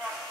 Yeah.